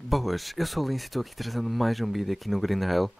Boas, eu sou o Lince e estou aqui trazendo mais um vídeo aqui no Green Hell.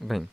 Bem, o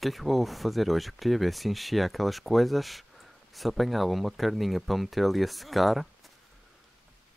que é que eu vou fazer hoje? Eu queria ver se enchia aquelas coisas, se apanhava uma carninha para meter ali a secar.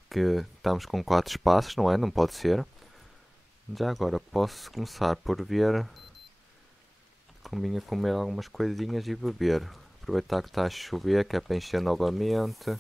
Que estamos com 4 espaços, não é? Não pode ser. Já agora posso começar por ver. Combinha comer algumas coisinhas e beber. Aproveitar que está a chover, que é para encher novamente.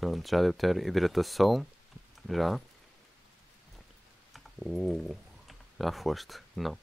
Pronto, já deve ter hidratação. Já. Uh, já foste. Não.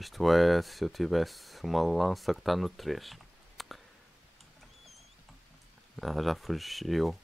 Isto é se eu tivesse uma lança que está no 3. Ah, já fugiu.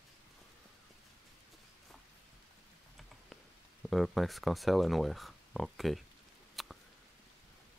Uh, como é que se cancela? É no R. Ok.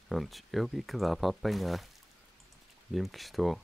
Pronto, eu vi que dá para apanhar. Vi-me que estou.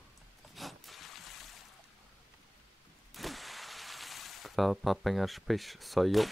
Que dá para apanhar os peixes. Só eu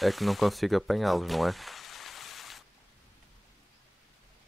é que não consigo apanhá-los, não é?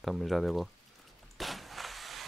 Também já deu.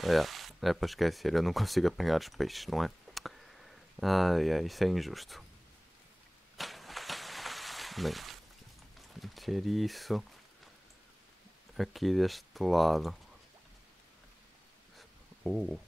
É, é para esquecer, eu não consigo apanhar os peixes, não é? Ai, ai, isso é injusto. Bem, meter isso aqui deste lado. Uh.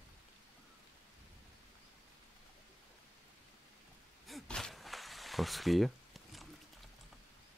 Consegui.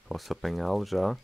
Posso apanhá-lo já.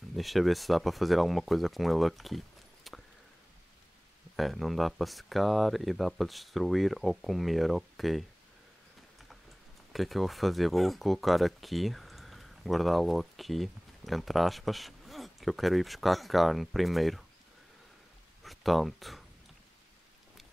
Deixa ver se dá para fazer alguma coisa com ele aqui. É, não dá para secar e dá para destruir ou comer, ok. O que é que eu vou fazer? Vou colocar aqui, guardá-lo aqui, entre aspas, que eu quero ir buscar carne primeiro. Portanto,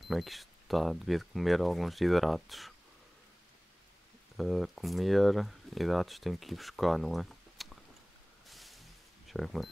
como é que isto está? Devia de comer alguns hidratos. Comer hidratos tenho que ir buscar, não é? Deixa eu ver como é.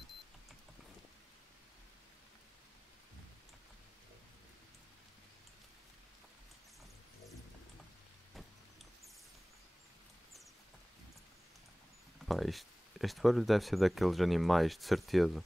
Pá, isto, este barulho deve ser daqueles animais, de certeza.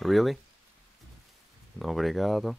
Really? Obrigado.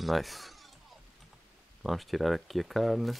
Nice. Vamos tirar aqui a carne.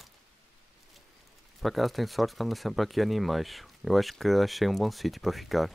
Por acaso tenho sorte que anda sempre aqui animais. Eu acho que achei um bom sítio para ficar.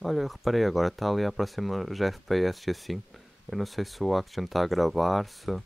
Olha, eu reparei agora, está ali a aproximar os FPS assim. Eu não sei se o Action está a gravar-se.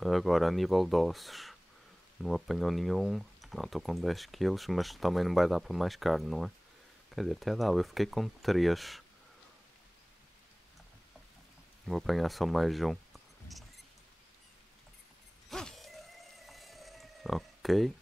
Agora a nível de ossos. Não apanhou nenhum. Não, estou com 10 kg, mas também não vai dar para mais carne, não é? Quer dizer, até dá, eu fiquei com 3. Vou apanhar só mais um. Ok.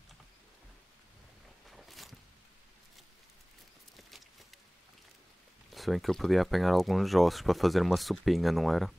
Se bem que eu podia apanhar alguns ossos para fazer uma sopinha, não era?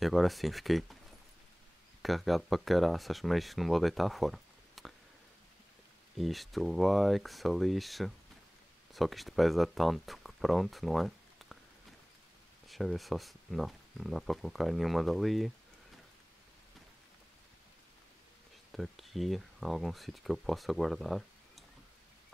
E agora sim, fiquei carregado para caraças, mas não vou deitar fora. Isto vai, que se lixe. Só que isto pesa tanto que pronto, não é? Deixa eu ver só se... Não, não dá para colocar nenhuma dali. Isto aqui, algum sítio que eu possa guardar.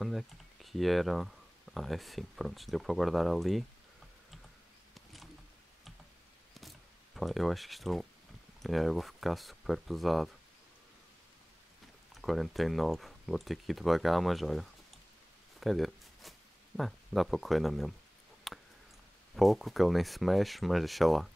Onde é que era? Ah, é sim, pronto, deu para guardar ali. Pá, eu acho que estou... É, eu vou ficar super pesado. 49. Vou ter que ir devagar, mas olha. Quer dizer... Ah, dá para correr na mesma pouco, que ele nem se mexe, mas deixa lá.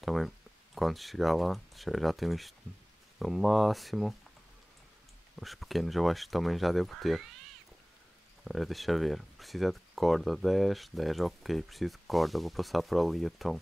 Também quando chegar lá, já tenho isto no máximo. Os pequenos eu acho que também já devo ter. Agora deixa ver. Precisa de corda 10, 10, ok. Preciso de corda, vou passar por ali então.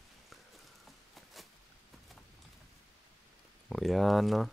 Liana.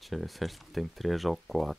Deixa eu ver se esta tem 3 ou 4.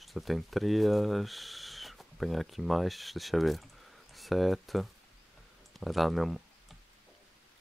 Esta tem 3. Vou apanhar aqui mais. Deixa eu ver. 7. Vai dar mesmo.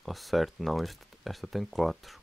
Ao certo, não. Este, esta tem 4.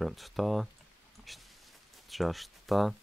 Pronto, está. Isto já está.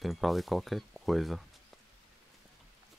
tem para ali qualquer coisa.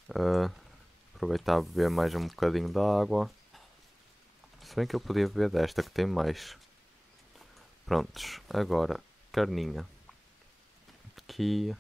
Uh, aproveitar a beber mais um bocadinho de água. Se bem que eu podia beber desta que tem mais. Prontos, agora carninha. Aqui.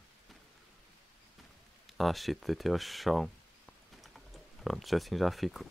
Ah shit, deitei ao chão. Pronto, assim já fico.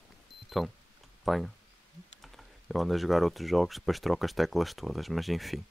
Então, apanha. Eu ando a jogar outros jogos, depois troco as teclas todas, mas enfim.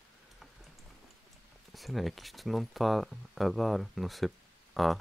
Será é que isto não está a dar? Não sei. Ah.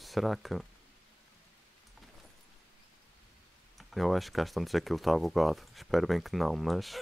Será que. Eu acho que às tantas aquilo está bugado. Espero bem que não, mas.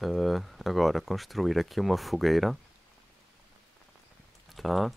Uh, agora, construir aqui uma fogueira. Tá.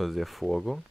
Fazer fogo.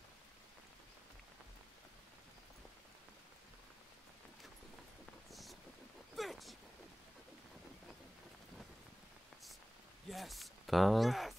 Tá.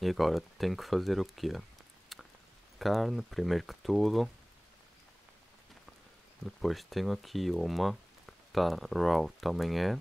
E agora tenho que fazer o quê? Carne, primeiro que tudo. Depois tenho aqui uma que está raw, também é.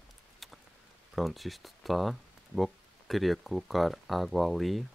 Pronto, isto está. Vou querer colocar água ali.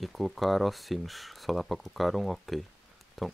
E colocar ossinhos. Só dá para colocar um, ok. Então,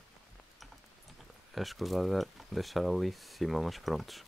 é escusado deixar ali em cima, mas prontos.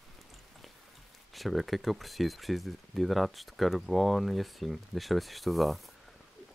Deixa eu ver, o que é que eu preciso? Preciso de hidratos de carbono e assim. Deixa eu ver se isto dá.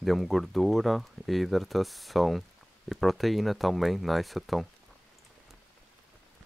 Deu-me gordura e hidratação. E proteína também. Nice, então.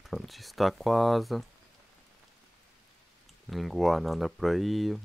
Pronto, isto está quase. Linguana anda por aí.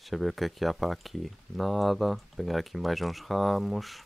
Deixa eu ver o que é que há para aqui. Nada. Apanhar aqui mais uns ramos.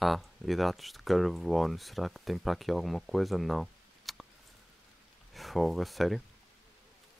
Ah, hidratos de carbono. Será que tem para aqui alguma coisa? Não. Fogo, a sério?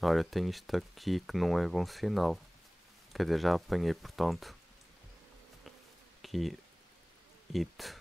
Olha, tem isto aqui que não é bom sinal. Quer dizer, já apanhei, portanto. Aqui. It.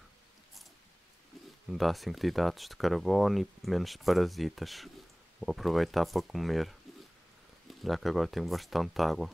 Dá 5 de hidratos de carbono e menos parasitas. Vou aproveitar para comer. Já que agora tenho bastante água.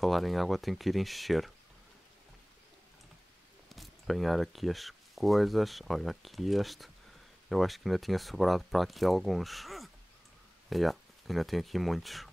Falar em água, tenho que ir encher. Apanhar aqui as coisas. Olha, aqui este. Eu acho que ainda tinha sobrado para aqui alguns. Yeah. Ainda tem aqui muitos.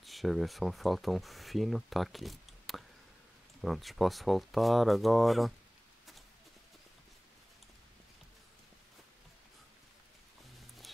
Deixa eu ver, só me falta um fino. Está aqui. Prontos, posso voltar agora. Deixa eu ver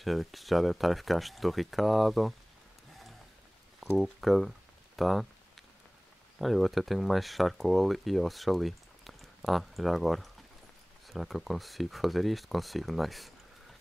que já deve estar a ficar estorricado. Cuca, tá? Ah, eu até tenho mais charcoal e ossos ali. Ah, já agora. Será que eu consigo fazer isto? Consigo, nice.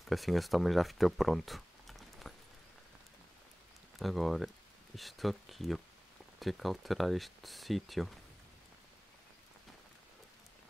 Que assim esse também já fica pronto. Agora, isto aqui, eu tenho que alterar este sítio.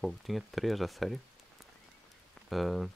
Pô, tinha três, a sério? Uh,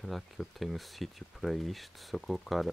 será que eu tenho sítio para isto? Se eu colocar...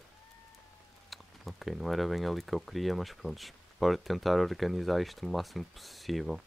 Ok, não era bem ali que eu queria, mas pronto para tentar organizar isto o máximo possível.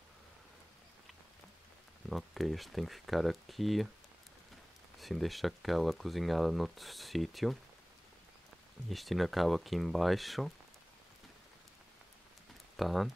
Ok, este tem que ficar aqui. Assim deixa aquela cozinhada noutro sítio. Isto ainda acaba aqui embaixo. Tá.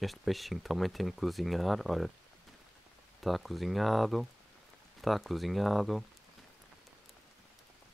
Este peixinho também tem que cozinhar. Olha. Está cozinhado. Está cozinhado.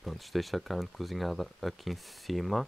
Pronto, deixa a carne cozinhada aqui em cima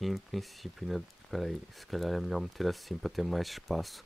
em princípio, ainda... Peraí, se calhar é melhor meter assim para ter mais espaço.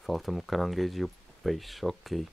Falta-me o caranguejo e o peixe, ok.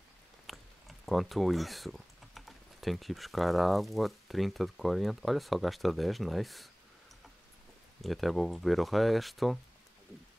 Quanto isso, tenho que ir buscar água, 30 de 40. Olha só, gasta 10, nice. E até vou beber o resto.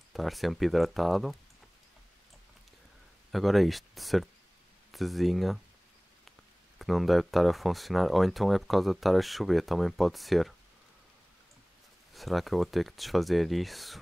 Estar sempre hidratado. Agora isto, de certezinha não deve estar a funcionar. Ou então é por causa de estar a chover, também pode ser. Será que eu vou ter que desfazer isso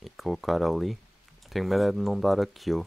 e colocar ali? Tenho medo é de não dar aquilo.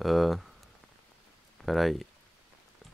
Uh, Espera aí.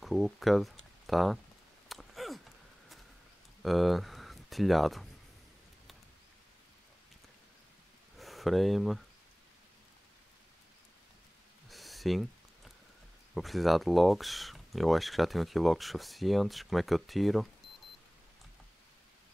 Cooked, tá? Uh, telhado. Frame. Sim. Vou precisar de logs. Eu acho que já tenho aqui logs suficientes. Como é que eu tiro?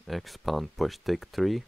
Expand, depois take 3.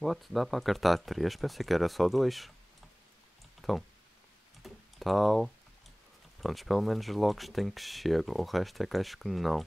What? Dá para acartar 3? Pensei que era só 2. Então. Tal. Prontos, pelo menos os logs têm que chegar. O resto é que acho que não.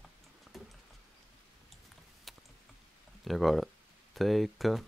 E agora, take.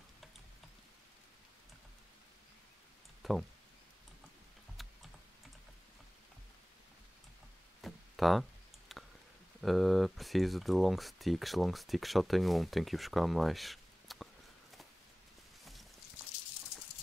Então. Tá. Uh, preciso de long sticks. Long sticks só tenho um, tenho que ir buscar mais.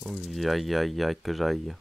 Ui, ai, ai, ai, que já ia.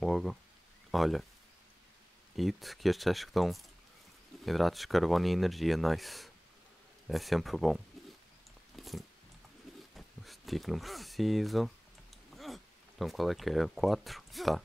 Logo. Olha. It, que estes acho que dão hidratos de carbono e energia. Nice. É sempre bom. Stick não preciso. Então qual é que é? 4? Tá.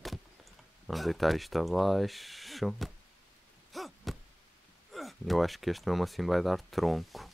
Vamos deitar isto abaixo. Eu acho que este mesmo assim vai dar tronco.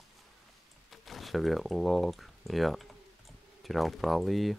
Deixa eu ver. Log. Yeah. Tirá-lo para ali.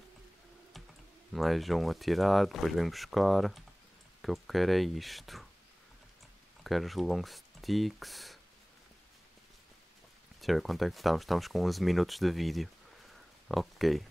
Mais um a tirar. Depois vem buscar. O que eu quero é isto. Quero os long sticks. Deixa eu ver quanto é que estamos. Estamos com 11 minutos de vídeo. Ok.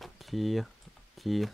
Aqui. Aqui.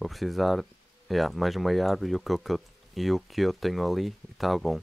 Vou precisar. Yeah, mais uma árvore e o que eu, e o que eu tenho ali. Está bom.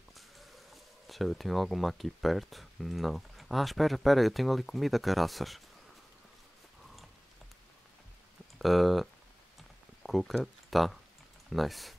Deixa eu ver. Tenho alguma aqui perto? Não. Ah, espera, espera. Eu tenho ali comida, caraças. Uh, cooked? Tá. Nice.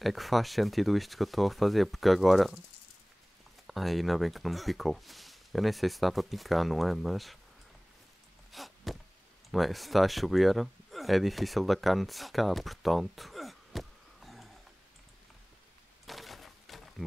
É que faz sentido isto que eu estou a fazer, porque agora... Ai, ainda bem que não me picou. Eu nem sei se dá para picar, não é? Mas... Não é? Se está a chover, é difícil da carne secar, portanto...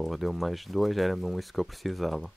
Boa, deu mais dois, era mesmo isso que eu precisava.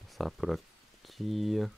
Passar por aqui.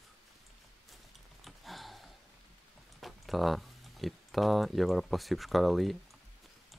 Tá, e tá. E agora posso ir buscar ali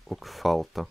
o que falta.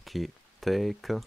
Aqui, take.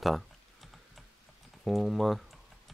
Tá. Uma,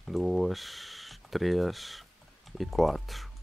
duas, três e quatro.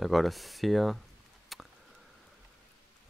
Agora se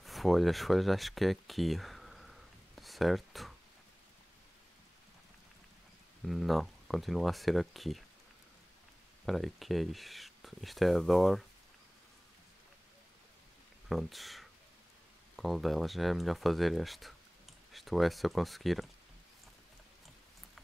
folhas, folhas acho que é aqui, certo? Não, continua a ser aqui. Espera aí, que é isto? Isto é a door. Prontos. Qual delas? É melhor fazer este. Isto é se eu conseguir.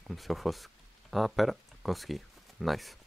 Como se eu fosse. Ah, espera. Consegui. Nice.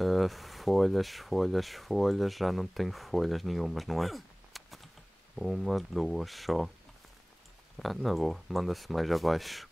Uh, folhas, folhas, folhas. Já não tenho folhas nenhumas, não é? Uma, duas só. Ah, na boa. Manda-se mais abaixo.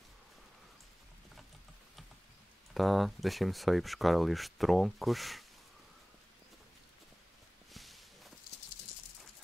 Tá, deixem-me só ir buscar ali os troncos.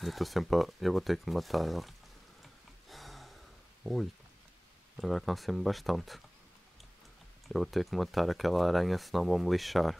Eu estou sempre a... Eu vou ter que matar. Ui. Agora cansei-me bastante. Eu vou ter que matar aquela aranha, senão vou-me lixar.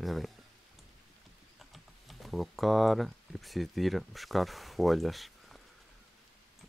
Olha bem. Colocar. E preciso de ir buscar folhas.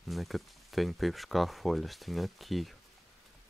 Onde é que eu tenho para ir buscar folhas. Tenho aqui.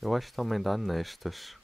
Eu acho que também dá nestas.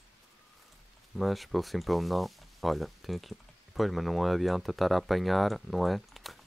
Mas pelo sim, pelo não. Olha, tenho aqui. Pois, mas não adianta estar a apanhar, não é?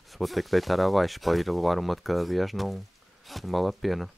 Se vou ter que deitar abaixo para ir levar uma de cada vez, não, não vale a pena.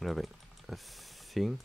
Ora bem, assim.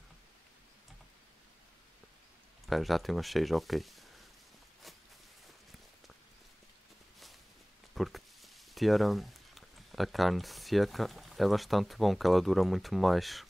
Espera, já tenho as 6, ok. Porque ter a carne seca é bastante bom, que ela dura muito mais.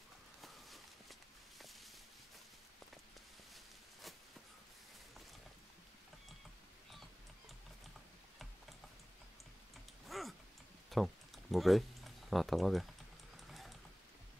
Então, buguei? Ah, estava a ver.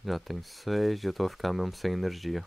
Já tenho 6 e eu estou a ficar mesmo sem energia.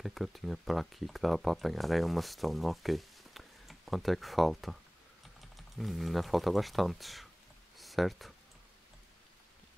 Que é que eu tinha para aqui que dava para apanhar? É uma stone, ok. Quanto é que falta? Hum, ainda falta bastantes, certo?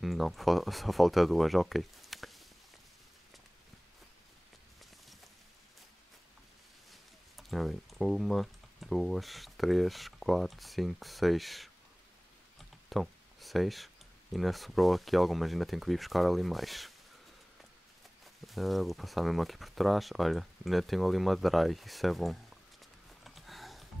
Não, só falta duas, ok. Uma, duas, três, quatro, cinco, seis. Então, seis. Ainda sobrou aqui algumas, ainda tenho que vir buscar ali mais. Uh, vou passar mesmo aqui por trás. Olha, ainda tenho ali uma dry, isso é bom.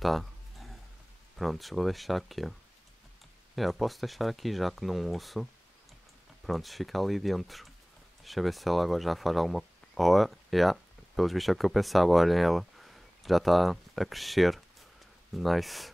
Tá. Prontos, vou deixar aqui. É, eu posso deixar aqui já que não uso. Prontos, fica ali dentro. Deixa eu ver se ela agora já faz alguma... Oh, é. Yeah. Pelos bichos é o que eu pensava, olhem ela. Já está a crescer. Nice.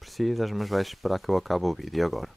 Precisas, mas vais esperar que eu acabe o vídeo agora.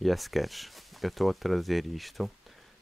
Yes, queres. Eu estou a trazer isto.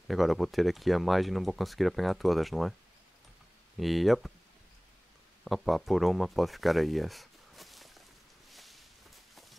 Agora vou ter aqui a mais e não vou conseguir apanhar todas, não é? Yep. Opa, por uma pode ficar aí essa.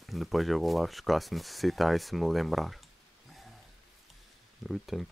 Depois eu vou lá buscar se necessitar e se me lembrar. Ui, tem...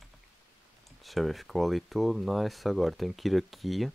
Deixa eu ver, ficou ali tudo, nice. Agora tenho que ir aqui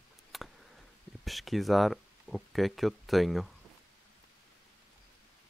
e pesquisar o que é que eu tenho.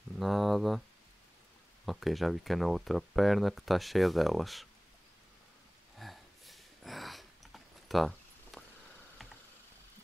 Nada. Ok, já vi que é na outra perna que está cheia delas. Tá.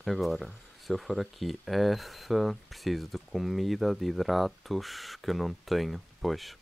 Agora, se eu for aqui F, preciso de comida, de hidratos que eu não tenho. Pois,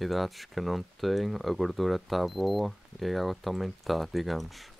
hidratos que eu não tenho, a gordura está boa e a água também está, digamos.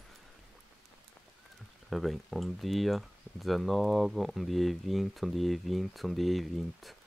É bem, um dia 19, um dia e 20, um dia e 20, um dia e 20.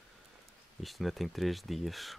Isto ainda tem 3 dias.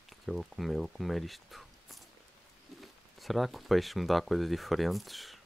O que, é que eu vou comer? Eu vou comer isto. Será que o peixe me dá coisas diferentes?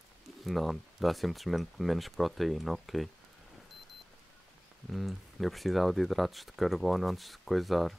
Não, dá simplesmente menos proteína, ok. Hum, eu precisava de hidratos de carbono antes de coisar.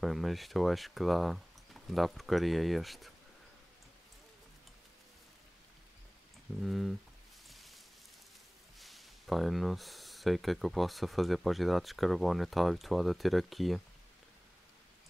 Bem, mas isto eu acho que dá, dá porcaria este. Hum. Pá, eu não sei o que é que eu posso fazer para os hidratos de carbono. Eu estava habituado a ter aqui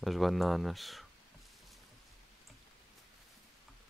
as bananas.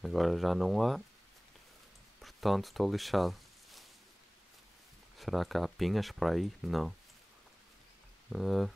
Agora já não há. Portanto, estou lixado. Será que há pinhas para aí? Não. Uh.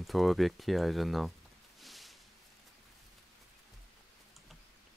Não estou a ver que haja, não. O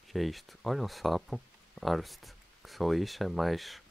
que é isto? Olha um sapo. Harvest. Que se lixa, é mais...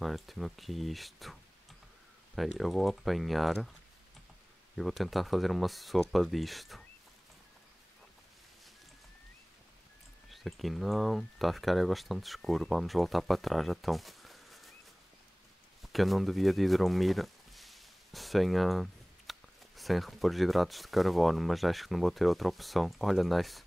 Olha, tenho aqui isto. Bem, eu vou apanhar. E vou tentar fazer uma sopa disto. Isto aqui não. Está a ficar é bastante escuro. Vamos voltar para trás então. Porque eu não devia de dormir sem, a, sem repor os hidratos de carbono, mas acho que não vou ter outra opção. Olha, nice.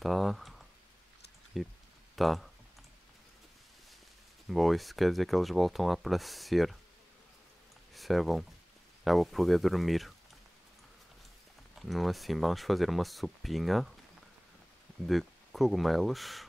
Tá. E tá. Boa, isso quer dizer que eles voltam a aparecer. Isso é bom. Já vou poder dormir. Não assim, vamos fazer uma sopinha de cogumelos.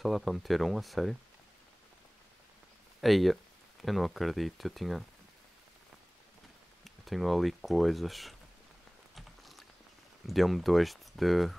Só dá para meter um, a sério? Aí, eu não acredito, eu tinha... Eu tenho ali coisas. Deu-me dois de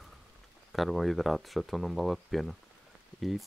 carboidratos, então não vale a pena. Eat.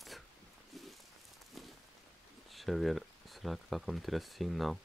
Deixa eu ver, será que dá para meter assim? Não.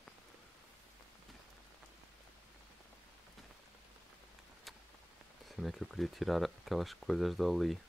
Assim é que eu queria tirar aquelas coisas dali.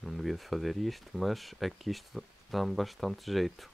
Não devia fazer isto, mas é que isto dá-me bastante jeito.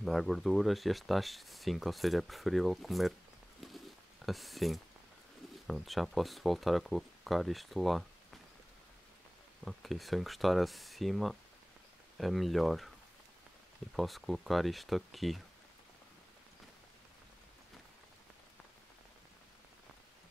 Dá gorduras e este dá 5, ou seja, é preferível comer assim. Pronto, já posso voltar a colocar isto lá. Ok, se eu encostar acima é melhor. E posso colocar isto aqui.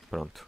Pronto.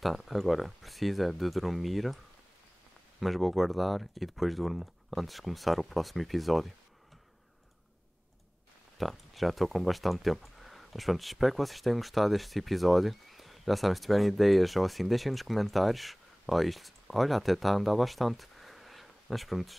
Tá, agora precisa de dormir mas vou guardar e depois durmo antes de começar o próximo episódio. Tá, já estou com bastante tempo. Mas pronto, espero que vocês tenham gostado deste episódio. Já sabem, se tiverem ideias ou assim, deixem nos comentários. Oh, isto, olha, até está a andar bastante. Mas pronto,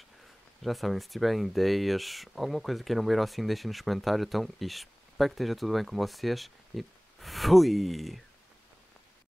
já sabem, se tiverem ideias, alguma coisa que queiram ver assim, deixem nos comentários. Então, espero que esteja tudo bem com vocês e fui!